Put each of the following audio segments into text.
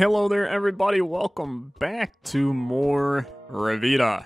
hello there everybody, welcome back to more Revita.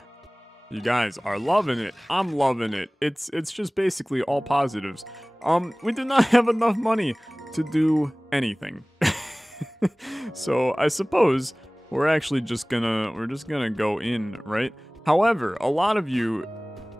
You guys are loving it. I'm loving it. It's it's just basically all positives. Um, we do not have enough money to do anything. so I suppose we're actually just gonna we're just gonna go in, right? However, a lot of you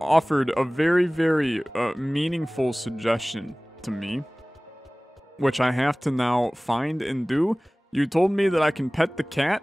offered a very, very uh, meaningful suggestion to me, which I have to now find and do. You told me that I can pet the cat.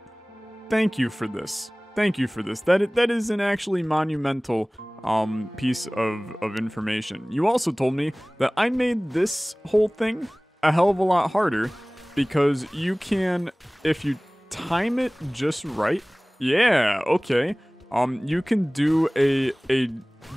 Thank you for this. Thank you for this. That that is an actually monumental um, piece of, of information. You also told me that I made this whole thing a hell of a lot harder because you can, if you time it just right, yeah, okay, um, you can do a a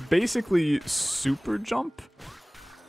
basically super jump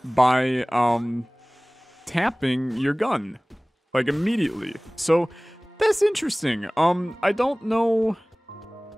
by um tapping your gun like immediately. So that's interesting. Um, I don't know.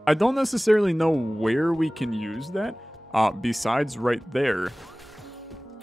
I don't necessarily know where we can use that. Uh, besides right there.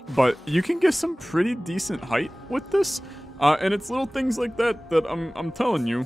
But you can get some pretty decent height with this. Uh, and it's little things like that that I'm, I'm telling you.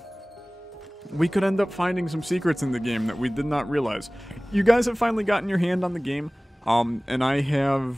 We could end up finding some secrets in the game that we did not realize. You guys have finally gotten your hand on the game. Um, and I have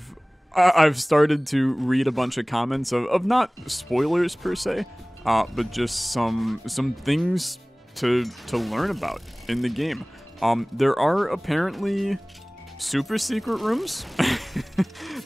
I've started to read a bunch of comments of, of not spoilers per se, uh, but just some some things to to learn about in the game. Um, there are apparently super secret rooms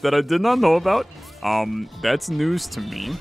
that I did not know about. Um, that's news to me.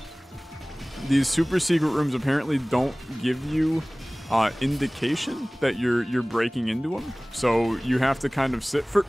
These super secret rooms apparently don't give you uh, indication that you're you're breaking into them, so you have to kind of sit for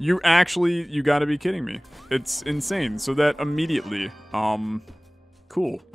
you actually, you gotta be kidding me. It's insane. So that immediately, um, cool.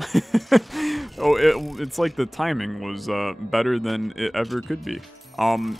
oh, it, it's like the timing was uh, better than it ever could be. Um,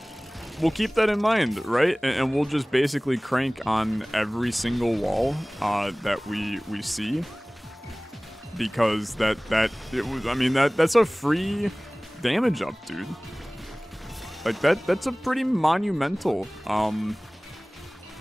we'll keep that in mind, right? And, and we'll just basically crank on every single wall uh, that we we see because that that it was. I mean that that's a free damage up, dude. Like that that's a pretty monumental um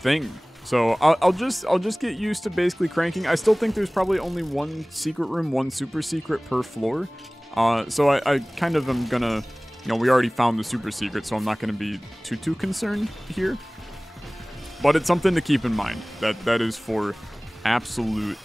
thing. So I'll, I'll, just I'll just get used to basically cranking. I still think there's probably only one secret room, one super secret per floor. Uh, so I, I kind of am gonna, you know, we already found the super secret, so I'm not gonna be too too concerned here. But it's something to keep in mind. That that is for absolute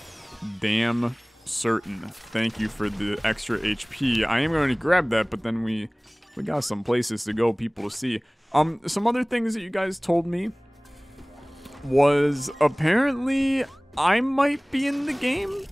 damn certain. Thank you for the extra HP. I am going to grab that, but then we we got some places to go, people to see. Um, some other things that you guys told me was apparently I might be in the game.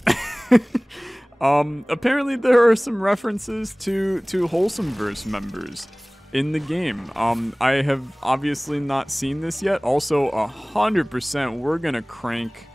um, apparently there are some references to to Wholesomeverse members in the game. Um, I have obviously not seen this yet. Also, a hundred percent, we're gonna crank.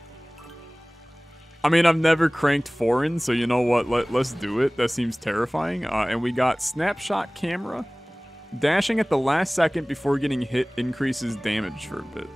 I mean, I've never cranked foreign, so you know what? Let, let's do it. That seems terrifying. Uh, and we got snapshot camera. Dashing at the last second before getting hit increases damage for a bit.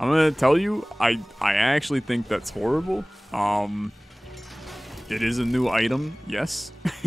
I'm gonna tell you, I I actually think that's horrible. Um, it is a new item, yes.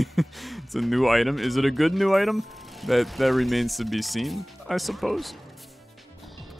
it's a new item. Is it a good new item? That that remains to be seen, I suppose.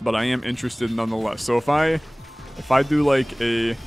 But I am interested nonetheless. So if I if I do like a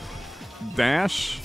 dash,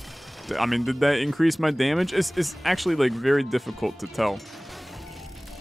I mean, did that increase my damage? It's, it's actually like very difficult to tell.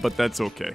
But that's okay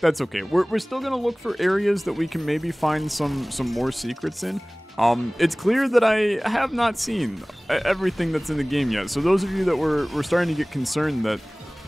that's okay. We're, we're still gonna look for areas that we can maybe find some some more secrets in. Um, it's clear that I have not seen everything that's in the game yet. So those of you that were, were starting to get concerned that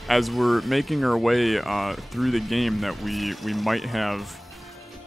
as we're making our way uh, through the game that we we might have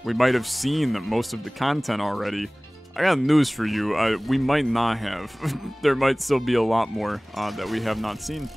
we might have seen most of the content already. I got news for you. Uh, we might not have. there might still be a lot more uh, that we have not seen.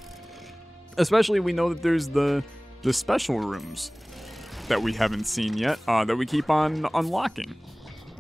Especially we know that there's the the special rooms that we haven't seen yet uh, that we keep on unlocking.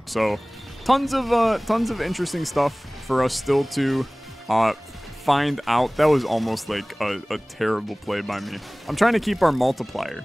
So tons of uh, tons of interesting stuff for us still to uh, find out. That was almost like a, a, terrible play by me. I'm trying to keep our multiplier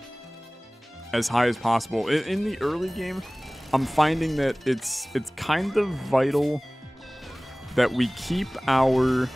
as high as possible. In, in the early game, I'm finding that it's it's kind of vital that we keep our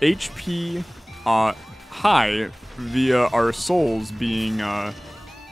HP uh, high via our souls being uh,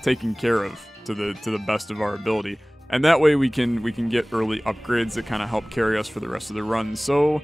taken care of to the to the best of our ability. And that way we can we can get early upgrades that kind of help carry us for the rest of the run. So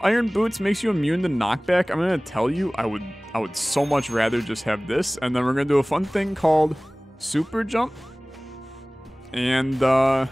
Iron Boots makes you immune to knockback. I'm gonna tell you, I would I would so much rather just have this. And then we're gonna do a fun thing called Super Jump. And uh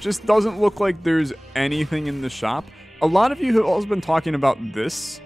just doesn't look like there's anything in the shop. A lot of you have also been talking about this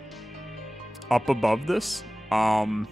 up above this. Um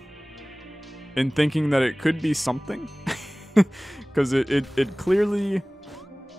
and thinking that it could be something. Because it, it, it clearly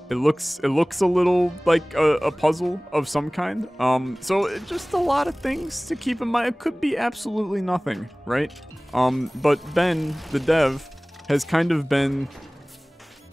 it looks it looks a little like a, a, puzzle of some kind. Um, so it, just a lot of things to keep in mind. It could be absolutely nothing, right? Um, but Ben, the dev, has kind of been,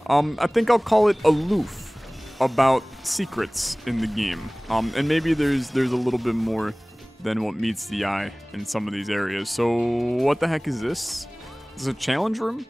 um, I think I'll call it aloof about secrets in the game. Um, and maybe there's there's a little bit more than what meets the eye in some of these areas. So what the heck is this? Is a challenge room?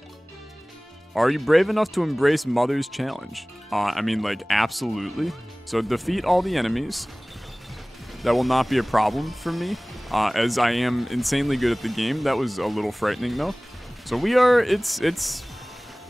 Are you brave enough to embrace Mother's challenge? Uh, I mean, like, absolutely. So defeat all the enemies. That will not be a problem for me, uh, as I am insanely good at the game. That was a little frightening, though. So we are, it's, it's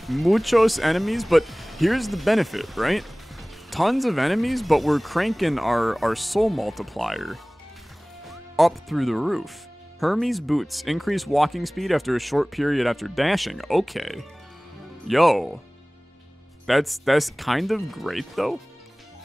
muchos enemies, but here's the benefit, right? Tons of enemies, but we're cranking our, our soul multiplier up through the roof. Hermes boots increase walking speed after a short period after dashing. Okay. Yo. That's that's kind of great though.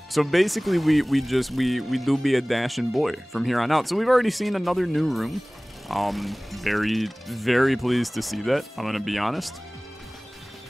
So basically we we just we we do be a dashing boy from here on out. So we've already seen another new room. Um very very pleased to see that. I'm gonna be honest.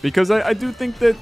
Because I, I do think that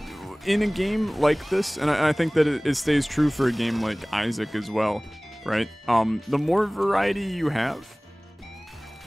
in a game like this, and I, I think that it, it stays true for a game like Isaac as well, right? Um, the more variety you have,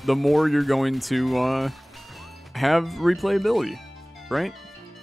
the more you're going to uh, have replayability, right?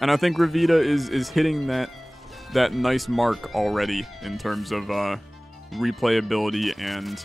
And I think Revita is is hitting that that nice mark already in terms of uh, replayability and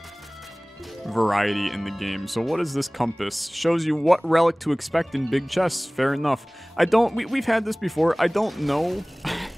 variety in the game. So what is this compass? Shows you what relic to expect in big chests. Fair enough. I don't, we, we've had this before. I don't know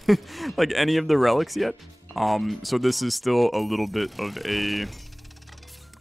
like any of the relics yet. Um, so this is still a little bit of a,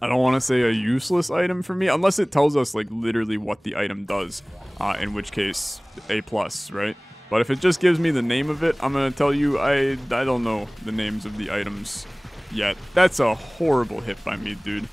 I don't want to say a useless item for me, unless it tells us like literally what the item does. Uh, in which case, A+, plus, right? But if it just gives me the name of it, I'm going to tell you I, I don't know the names of the items yet. That's a horrible hit by me, dude.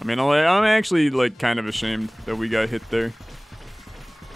I mean, I'm actually, like, kind of ashamed that we got hit there.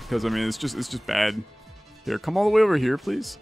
Because, I mean, it's just, it's just bad. Here, come all the way over here, please.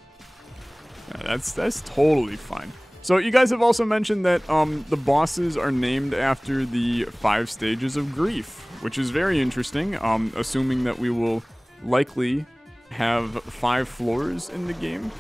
Yeah, that's, that's totally fine. So you guys have also mentioned that um, the bosses are named after the five stages of grief, which is very interesting, um, assuming that we will likely have five floors in the game,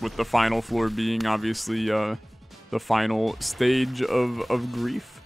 with the final floor being obviously uh, the final stage of, of grief.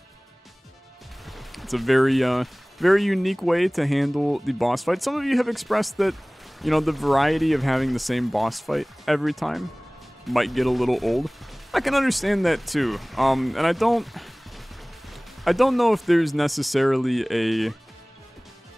It's a very, uh, very unique way to handle the boss fight. Some of you have expressed that, you know, the variety of having the same boss fight every time might get a little old. I can understand that too. Um, and I don't... I don't know if there's necessarily a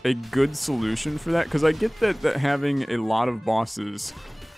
a good solution for that because I get that, that having a lot of bosses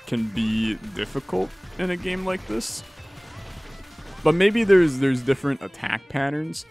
can be difficult in a game like this. But maybe there's there's different attack patterns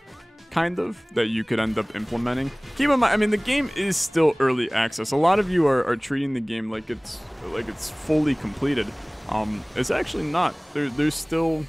kind of that you could end up implementing. Keep in mind, I mean the game is still early access. A lot of you are, are treating the game like it's like it's fully completed. Um, it's actually not. There, there's still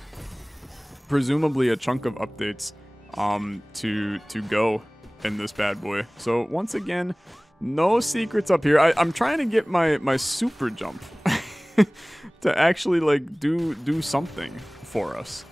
presumably a chunk of updates um, to to go in this bad boy. So once again, no secrets up here. I, I'm trying to get my my super jump to actually like do do something for us.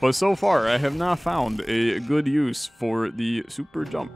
But so far, I have not found a good use for the super jump.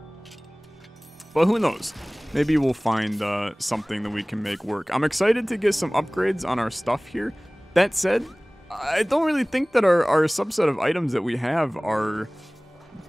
But who knows? Maybe we'll find uh, something that we can make work. I'm excited to get some upgrades on our stuff here. That said, I don't really think that our, our subset of items that we have are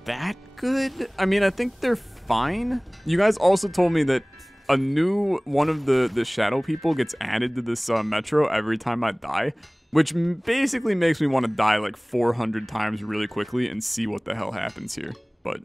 that good. I mean, I think they're fine. You guys also told me that a new one of the, the shadow people gets added to this uh, metro every time I die. Which basically makes me want to die like 400 times really quickly and see what the hell happens here. But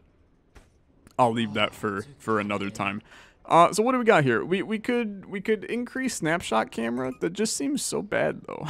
I'll leave that for, for another time. Uh, so what do we got here? We we could we could increase snapshot camera. That just seems so bad though.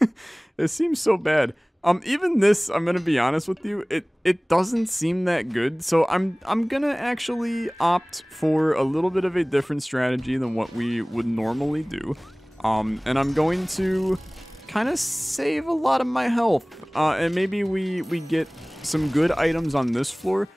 it seems so bad. Um, even this, I'm gonna be honest with you, it it doesn't seem that good. So I'm I'm gonna actually opt for a little bit of a different strategy than what we would normally do. Um, and I'm going to kind of save a lot of my health. Uh, and maybe we, we get some good items on this floor.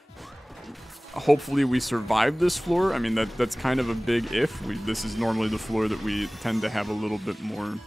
Hopefully we survive this floor. I mean, that that's kind of a big if. We, this is normally the floor that we tend to have a little bit more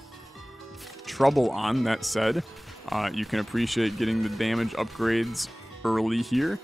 trouble on. That said, uh, you can appreciate getting the damage upgrades early here.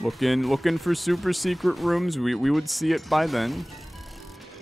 Looking, looking for super secret rooms. We, we would see it by then.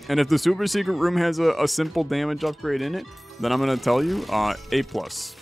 And if the super secret room has a, a simple damage upgrade in it, then I'm gonna tell you, uh, A plus.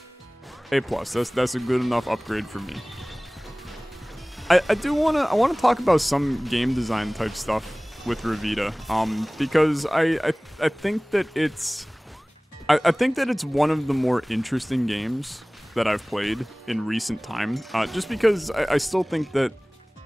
A plus. That's that's a good enough upgrade for me. I, I do wanna I wanna talk about some game design type stuff with Revita. Um, because I, I I think that it's I, I think that it's one of the more interesting games that I've played in recent time. Uh, just because I, I still think that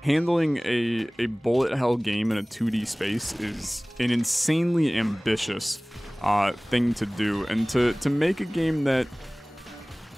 handling a, a bullet hell game in a 2D space is an insanely ambitious uh, thing to do. And to, to make a game that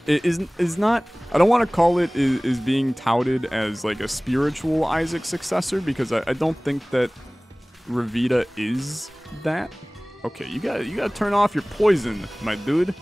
is, is not, I don't want to call it is, is being touted as like a spiritual Isaac successor because I, I don't think that Revita is that. Okay, you got you got to turn off your poison, my dude.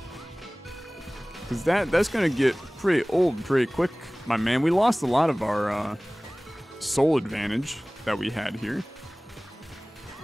Cause that that's gonna get pretty old pretty quick, my man. We lost a lot of our uh, soul advantage that we had here.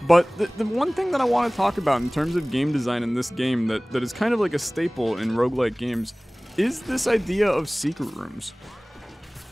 But the, the one thing that I want to talk about in terms of game design in this game that, that is kind of like a staple in roguelike games is this idea of secret rooms.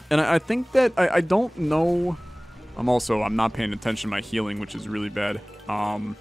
And I, I think that I, I don't know... I'm also, I'm not paying attention to my healing, which is really bad. Um,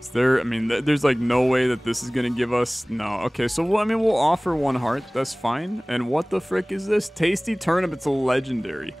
is there, I mean, th there's like no way that this is going to give us, no. Okay, so, well, I mean, we'll offer one heart, that's fine. And what the frick is this? Tasty Turnip, it's a legendary.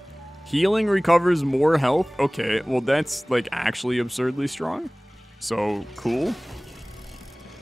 Healing recovers more health? Okay, well that's like actually absurdly strong. So, cool.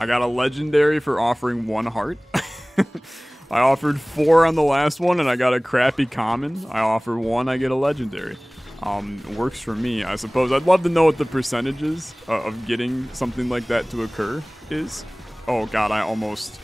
I got a legendary for offering one heart. I offered four on the last one and I got a crappy common. I offer one, I get a legendary. Um, works for me, I suppose. I'd love to know what the percentages uh, of getting something like that to occur is. Oh god, I almost,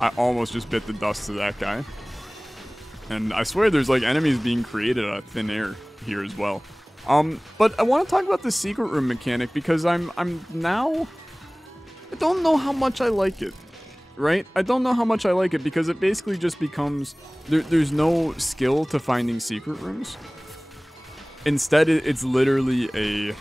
I almost just bit the dust to that guy. And I swear there's like enemies being created out of thin air here as well. Um, but I want to talk about the secret room mechanic because I'm I'm now I don't know how much I like it. Right? I don't know how much I like it because it basically just becomes there, there's no skill to finding secret rooms. Instead, it's literally a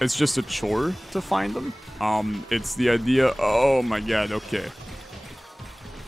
it's just a chore to find them. Um, it's the idea. Oh my god. Okay.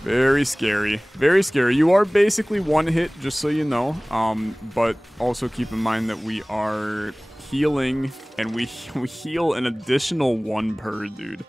Very scary. Very scary. You are basically one hit, just so you know. Um, but also keep in mind that we are healing, and we, we heal an additional one per, dude.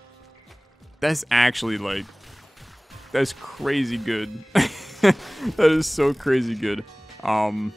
That's actually, like, that's crazy good. that is so crazy good. Um,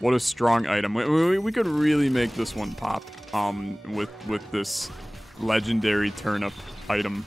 what a strong item. We, we, we, could really make this one pop um, with, with this legendary turnip item.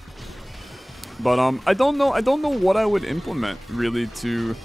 But um, I don't know. I don't know what I would implement really to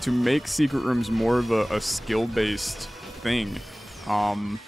to make secret rooms more of a, a skill-based thing. Um,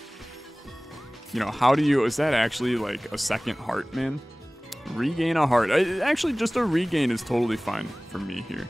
you know, how do you? Is that actually like a second heart, man? Regain a heart. I, actually, just a regain is totally fine for me here.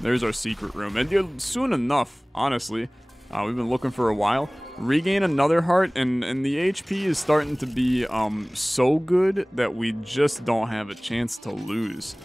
There's our secret room, and soon enough, honestly, uh, we've been looking for a while regain another heart, and, and the HP is starting to be um, so good that we just don't have a chance to lose.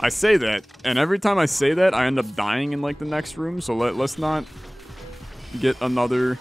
I say that, and every time I say that, I end up dying in like the next room, so let, let's not get another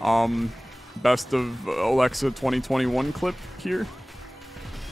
um, best of Olexa 2021 clip here.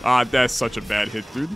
Ah, that's such a bad hit, dude.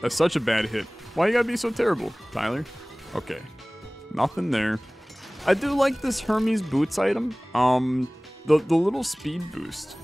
That's such a bad hit. Why you gotta be so terrible, Tyler? Okay. Nothing there. I do like this Hermes boots item. Um, the, the little speed boost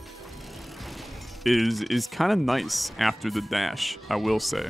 is is kind of nice after the dash, I will say.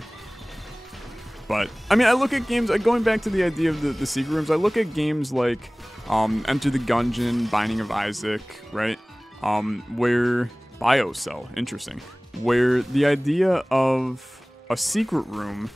But, I mean, I look at games, going back to the idea of the, the secret rooms, I look at games like um, Enter the Gungeon, Binding of Isaac, right? Um, where, Biocell, interesting. Where the idea of a secret room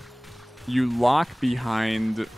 you lock behind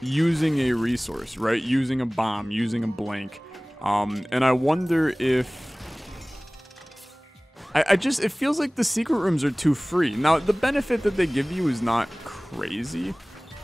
using a resource, right? Using a bomb, using a blank. Um, and I wonder if... I, I just, it feels like the secret rooms are too free. Now, the benefit that they give you is not crazy.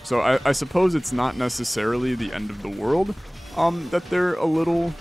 So I, I suppose it's not necessarily the end of the world um, that they're a little,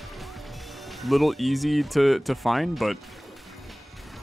little easy to, to find, but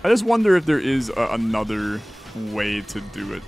I just wonder if there is a, another way to do it.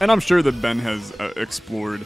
And I'm sure that Ben has uh, explored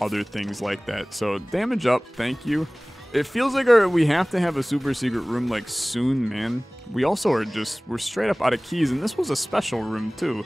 other things like that. So damage up, thank you. It feels like our, we have to have a super secret room like soon, man. We also are just, we're straight up out of keys and this was a special room too.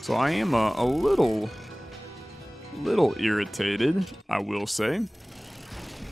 So I am a, a little, little irritated, I will say.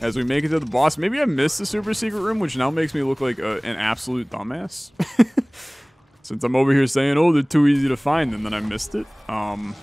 As we make it to the boss, maybe I missed the super secret room, which now makes me look like a, an absolute dumbass. Since I'm over here saying, oh, they're too easy to find, and then I missed it. Um,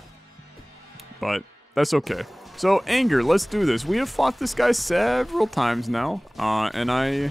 but that's okay. So, anger, let's do this. We have fought this guy several times now, uh, and I,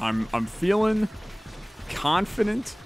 I'm, I'm feeling confident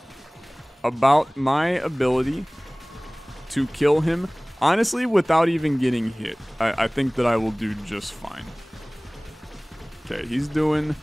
about my ability to kill him. Honestly, without even getting hit, I, I think that I will do just fine. Okay, he's doing,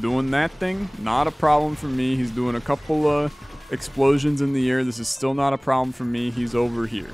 doing that thing. Not a problem for me. He's doing a couple of explosions in the air. This is still not a problem for me. He's over here.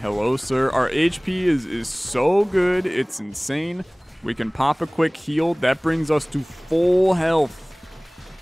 Hello, sir. Our HP is, is so good. It's insane. We can pop a quick heal. That brings us to full health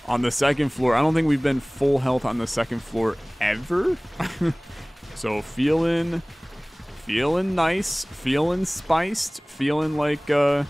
on the second floor. I don't think we've been full health on the second floor ever. so feeling, feeling nice, feeling spiced, feeling like uh,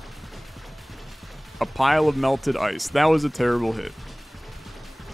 a pile of melted ice. That was a terrible hit.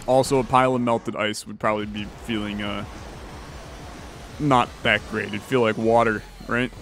Also, a pile of melted ice would probably be feeling uh, not that great. It'd feel like water, right?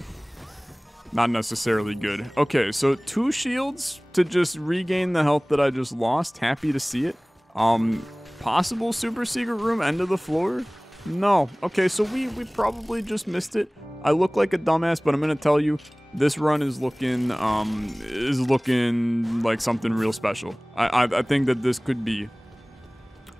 Not necessarily good. Okay, so two shields to just regain the health that I just lost. Happy to see it. Um, possible super secret room, end of the floor? No. Okay, so we, we probably just missed it. I look like a dumbass, but I'm gonna tell you, this run is looking, um, is looking like something real special. I, I, I think that this could be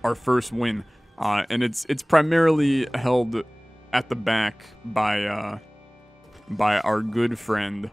our first win. Uh, and it's it's primarily held at the back by uh, by our good friend,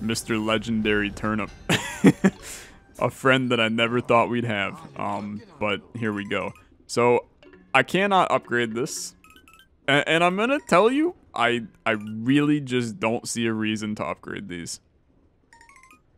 Mr. Legendary Turnip. a friend that I never thought we'd have. Um, but here we go. So I cannot upgrade this. And, and I'm gonna tell you, I I really just don't see a reason to upgrade these.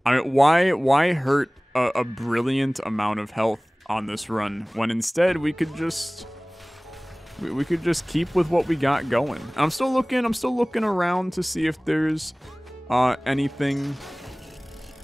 I mean, why why hurt a, a brilliant amount of health on this run when instead we could just we, we could just keep with what we got going. I'm still looking, I'm still looking around to see if there's uh, anything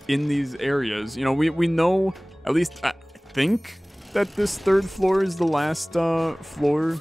in these areas. You know, we, we know, at least I think that this third floor is the last uh, floor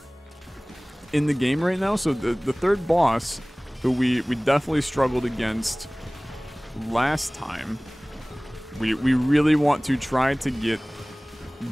in the game right now. So the, the third boss, who we, we definitely struggled against last time, we, we really want to try to get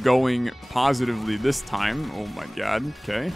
going positively this time. Oh my god, okay.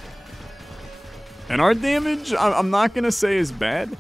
And our damage, I'm not going to say is bad,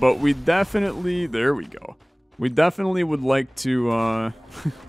but we definitely, there we go. We definitely would like to, uh,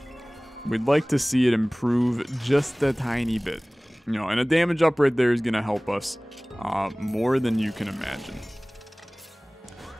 we'd like to see it improve just a tiny bit. You know, and a damage up right there is going to help us uh, more than you can imagine.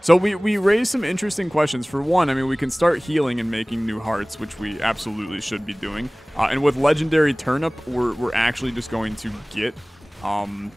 So we, we raised some interesting questions. For one, I mean, we can start healing and making new hearts, which we absolutely should be doing. Uh, and with Legendary Turnip, we're, we're actually just going to get... Um,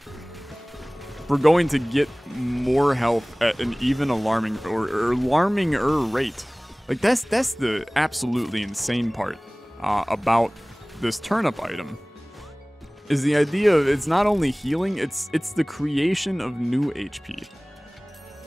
we're going to get more health at an even alarming or, or alarming-er rate. Like, that's, that's the absolutely insane part uh, about this turnip item. Is the idea of it's not only healing, it's it's the creation of new HP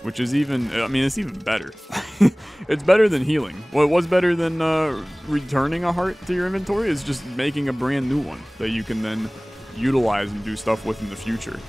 which is even, I mean, it's even better. it's better than healing. What was better than uh, returning a heart to your inventory is just making a brand new one that you can then utilize and do stuff with in the future.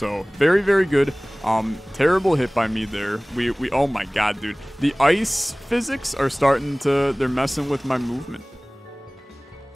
So, very, very good. Um, terrible hit by me there. We, we, oh my god, dude. The ice physics are starting to, they're messing with my movement.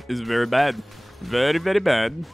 Is very bad. Very, very bad.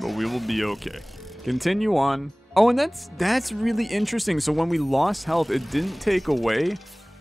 But we will be okay. Continue on. Oh, and that's that's really interesting. So when we lost health, it didn't take away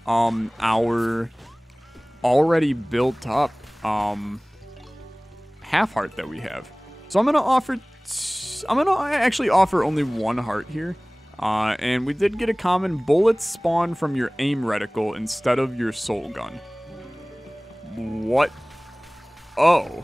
um our already built up um half heart that we have. So I'm gonna offer I'm gonna actually offer only one heart here. Uh, and we did get a common bullets spawn from your aim reticle instead of your soul gun. What? Oh.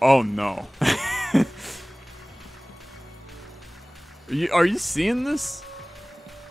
Oh no. Are you, are you seeing this?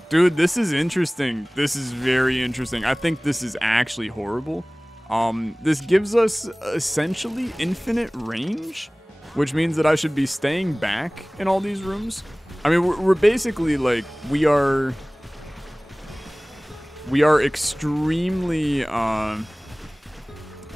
Dude, this is interesting. This is very interesting. I think this is actually horrible. Um, this gives us essentially infinite range, which means that I should be staying back in all these rooms. I mean, we're, we're basically like, we are... We are extremely, uh,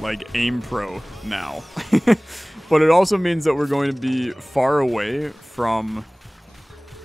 like, aim pro now. but it also means that we're going to be far away from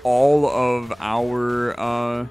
all of our, uh,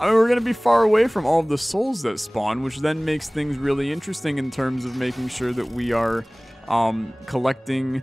I mean, we're going to be far away from all of the souls that spawn, which then makes things really interesting in terms of making sure that we are um, collecting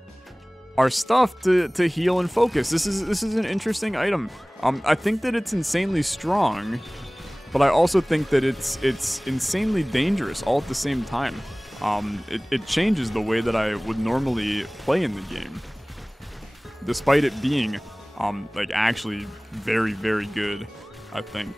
our stuff to, to heal and focus. This is this is an interesting item. Um, I think that it's insanely strong, but I also think that it's it's insanely dangerous all at the same time. Um, it, it changes the way that I would normally play in the game, despite it being um, like actually very very good. I think.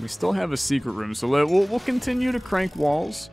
We still have a secret room, so let, we'll, we'll continue to crank walls.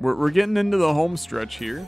We're, we're getting into the home stretch here,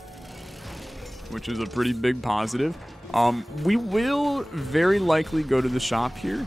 which is a pretty big positive. Um, we will very likely go to the shop here,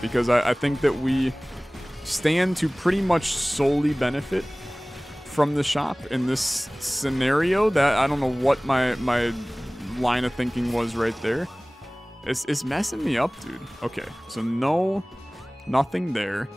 because I, I think that we stand to pretty much solely benefit from the shop in this scenario. That I don't know what my my line of thinking was right there. It's, it's messing me up, dude. Okay, so no Nothing there.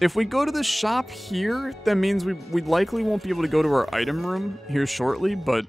If we go to the shop here, that means we, we likely won't be able to go to our item room here shortly, but...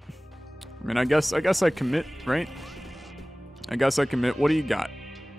I mean, I guess I guess I commit, right? I guess I commit. What do you got?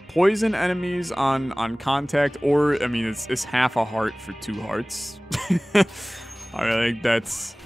Poison enemies on, on contact, or, I mean, it's, it's half a heart for two hearts. I think that's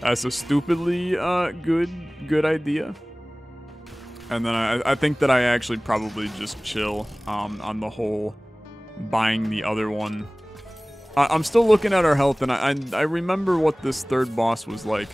that's a stupidly uh, good good idea. And then I, I think that I actually probably just chill um, on the whole buying the other one. I am still looking at our health, and I, I, I remember what this third boss was like.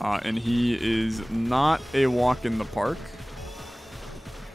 Uh, and he is not a walk in the park.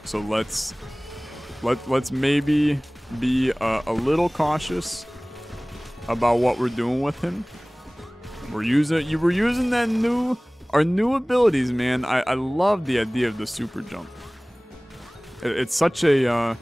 So let's let let's maybe be a, a little cautious about what we're doing with him. We're using you were using that new our new abilities, man. I, I love the idea of the super jump. It, it's such a uh,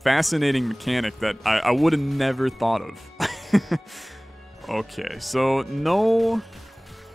fascinating mechanic that I, I would have never thought of. okay, so no,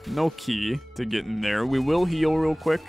no key to get in there. We will heal real quick.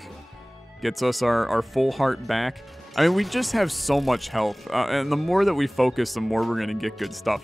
Gets us our, our full heart back. I mean, we just have so much health, uh, and the more that we focus, the more we're going to get good stuff.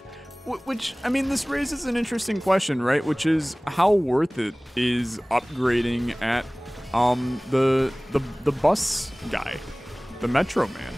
which, I mean, this raises an interesting question, right? Which is, how worth it is upgrading at um, the, the, the bus guy, the Metro Man?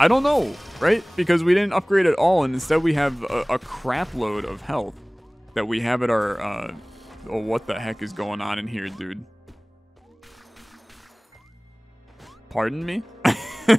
I don't know, right? Because we didn't upgrade at all, and instead we have a, a crap load of health that we have at our, uh, oh, what the heck is going on in here, dude? Pardon me?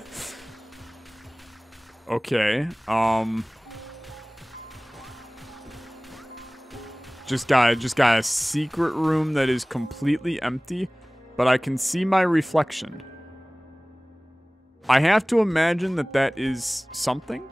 okay, um... Just got, just got a secret room that is completely empty, but I can see my reflection. I have to imagine that that is something.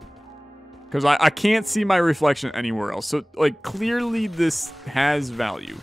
Because I, I can't see my reflection anywhere else. So, like, clearly this has value.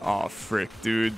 Oh, frick, dude.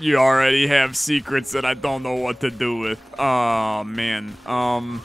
You already have secrets that I don't know what to do with. Oh, man. Um...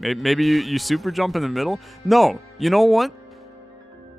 Maybe you, you super jump in the middle? No. You know what?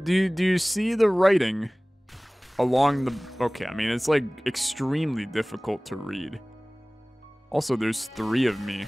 Do you, do you see the writing along the... Okay, I mean, it's, like, extremely difficult to read. Also, there's three of me.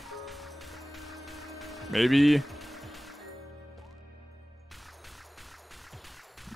Maybe...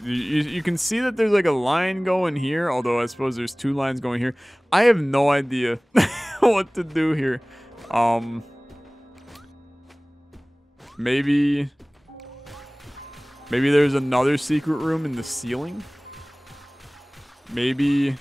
You, you can see that there's like a line going here, although I suppose there's two lines going here. I have no idea what to do here. Um, maybe, maybe there's another secret room in the ceiling. Maybe,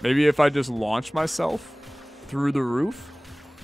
maybe if I just launch myself through the roof.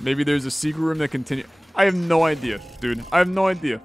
Maybe there's a secret room that continue. I have no idea, dude. I have no idea.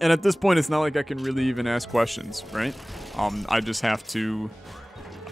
And at this point, it's not like I can really even ask questions, right? Um, I just have to,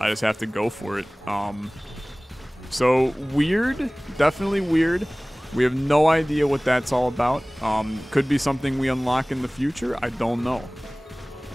I just have to go for it. Um, so weird, definitely weird. We have no idea what that's all about. Um, could be something we unlock in the future. I don't know.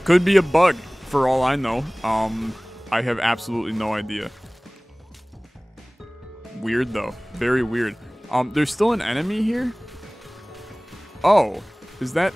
Could be a bug, for all I know. Um, I have absolutely no idea. Weird though, very weird. Um, there's still an enemy here? Oh, is that...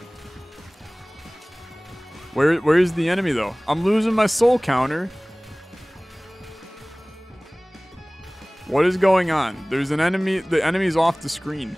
Where where's the enemy though? I'm losing my soul counter. What is going on? There's an enemy. The enemy's off the screen.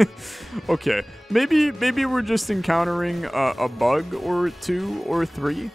okay, maybe maybe we're just encountering a, a, bug or two or three,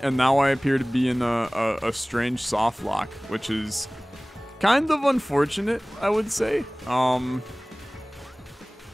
and now I appear to be in a, a, a strange soft lock, which is kind of unfortunate, I would say. Um,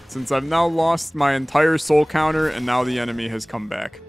since I've now lost my entire soul counter, and now the enemy has come back.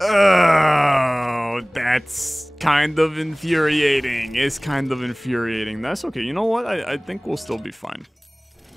Oh, that's kind of infuriating. It's kind of infuriating. That's okay. You know what? I, I think we'll still be fine.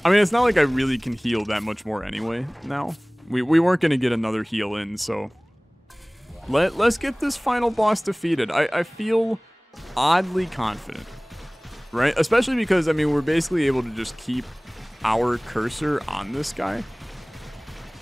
I mean, it's not like I really can heal that much more anyway now. We, we weren't going to get another heal in, so... Let, let's get this final boss defeated. I, I feel oddly confident, right? Especially because, I mean, we're basically able to just keep our cursor on this guy.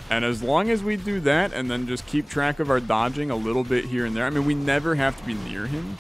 And as long as we do that and then just keep track of our dodging a little bit here and there. I mean, we never have to be near him.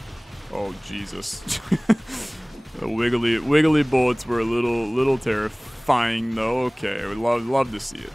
Oh, Jesus. the wiggly wiggly bullets were a little little terrifying, though. Okay, I would love, love to see it.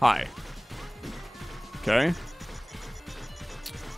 Hi. Okay.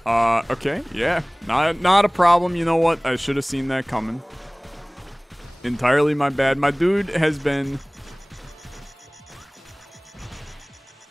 Uh, okay, yeah. Not, not a problem. You know what? I should have seen that coming. Entirely my bad. My dude has been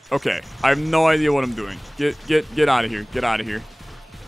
Okay, I have no idea what I'm doing. Get, get, get out of here. Get out of here.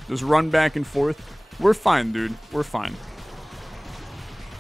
Just run back and forth. We're fine, dude. We're fine.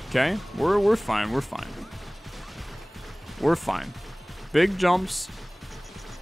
Okay, we're we're fine. We're fine. We're fine. Big jumps.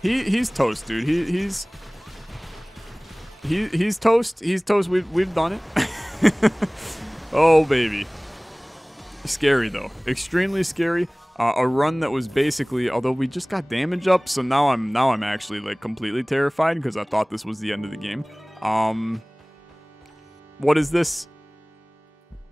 He he's toast, dude. He he's he he's toast. He's toast. We've we've done it. oh baby. Scary though. Extremely scary. Uh, a run that was basically, although we just got damage up, so now I'm now I'm actually like completely terrified because I thought this was the end of the game. Um, what is this?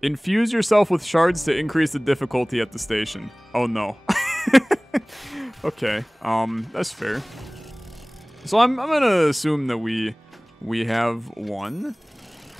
Infuse yourself with shards to increase the difficulty at the station. Oh no. okay, um, that's fair. So I'm I'm gonna assume that we we have won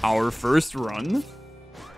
our first run,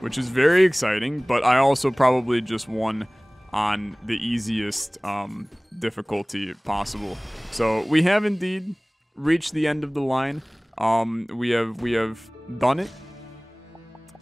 which is very exciting. But I also probably just won on the easiest um, difficulty possible. So we have indeed reached the end of the line. Um, we have we have done it.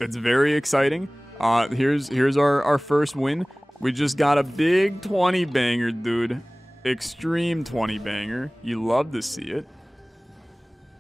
It's very exciting. Uh, here's here's our, our first win. We just got a big 20 banger, dude. Extreme 20 banger. You love to see it.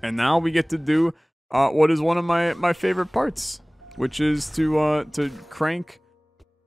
And now we get to do uh, what is one of my, my favorite parts, which is to uh, to crank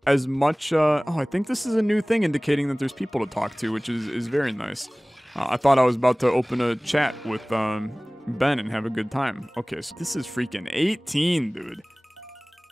as much, uh, oh, I think this is a new thing indicating that there's people to talk to, which is, is very nice. Uh, I thought I was about to open a chat with um, Ben and have a good time. Okay, so this is freaking 18, dude.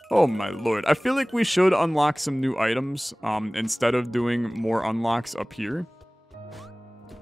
Oh my lord. I feel like we should unlock some new items um, instead of doing more unlocks up here.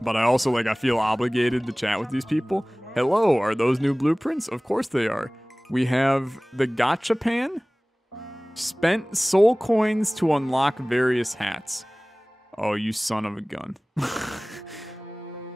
But I also, like, I feel obligated to chat with these people. Hello, are those new blueprints? Of course they are. We have the Gachapon. Spent soul coins to unlock various hats. Oh, you son of a gun.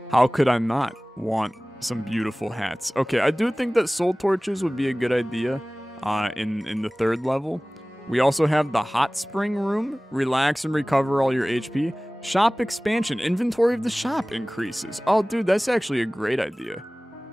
How could I not want some beautiful hats? Okay, I do think that soul torches would be a good idea uh, in, in the third level. We also have the hot spring room. Relax and recover all your HP. Shop expansion. Inventory of the shop increases. Oh, dude, that's actually a great idea.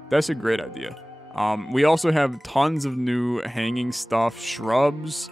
That's a great idea. Um, we also have tons of new hanging stuff, shrubs,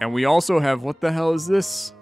and we also have, what the hell is this?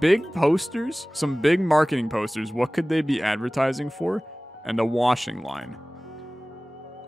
Big posters? Some big marketing posters. What could they be advertising for? And a washing line.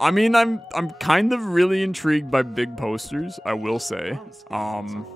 I mean, I'm I'm kind of really intrigued by big posters, I will say. Um,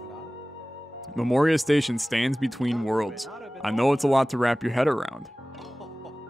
Memoria Station stands between worlds. I know it's a lot to wrap your head around.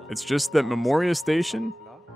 It's just that Memoria Station,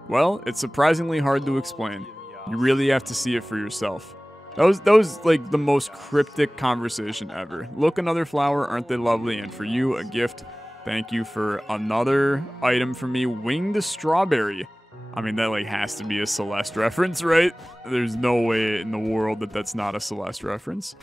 well, it's surprisingly hard to explain. You really have to see it for yourself. That was, that was like the most cryptic conversation ever. Look, another flower, aren't they lovely? And for you, a gift. Thank you for another item for me. Winged strawberry. I mean, that like has to be a Celeste reference, right? There's no way in the world that that's not a Celeste reference.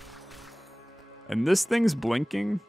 And this thing's blinking.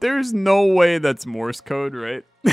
There's no way that's Morse code, right?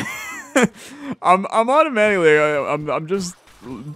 I'm I'm automatically I'm I'm just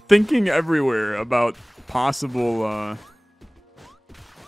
thinking everywhere about possible, uh,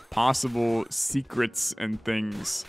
possible secrets and things.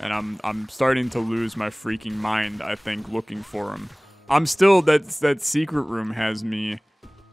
And I'm I'm starting to lose my freaking mind, I think, looking for them. I'm still, that, that secret room has me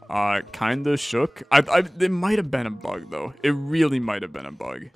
uh, kind of shook. I, I, it might have been a bug, though. It really might have been a bug.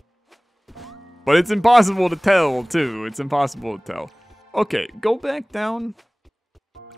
But it's impossible to tell, too. It's impossible to tell. Okay, go back down.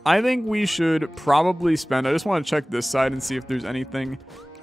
I think we should probably spend... I just want to check this side and see if there's anything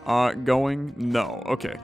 uh, going. No. Okay.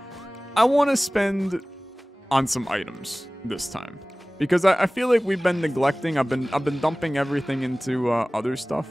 I want to spend on some items this time. Because I, I, feel like we've been neglecting. I've been I've been dumping everything into uh, other stuff.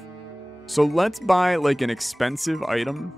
So let's buy like an expensive item.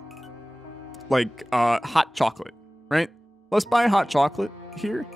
Like uh, hot chocolate, right? Let's buy hot chocolate here.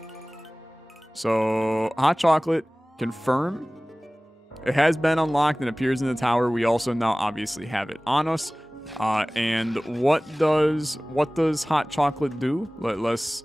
So hot chocolate, confirm. It has been unlocked and appears in the tower. We also now obviously have it on us. Uh, and what does what does hot chocolate do? Let, let's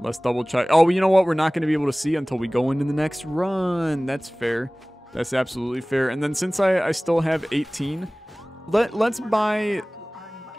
let's double check. Oh, you know what? We're not going to be able to see until we go into the next run. That's fair. That's absolutely fair. And then since I, I still have 18, let let's buy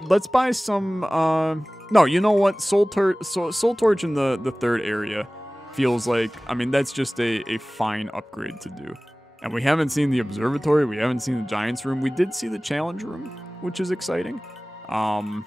let's buy some. Uh, no, you know what? Soul, Tor Soul, Torch in the the third area feels like. I mean, that's just a a fine upgrade to do. And we haven't seen the observatory. We haven't seen the Giants room. We did see the challenge room, which is exciting. Um,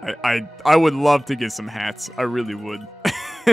I, I, I would love to get some hats. I really would.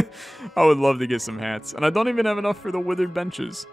I would love to get some hats. And I don't even have enough for the withered benches.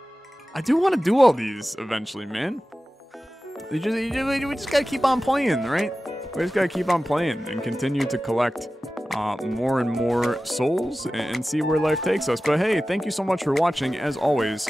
I do want to do all these eventually, man. You just, we just gotta keep on playing, right? We just gotta keep on playing and continue to collect uh, more and more souls and, and see where life takes us. But hey, thank you so much for watching. As always,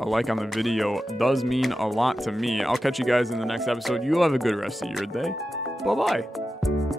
a like on the video does mean a lot to me. I'll catch you guys in the next episode. You have a good rest of your day. Bye-bye.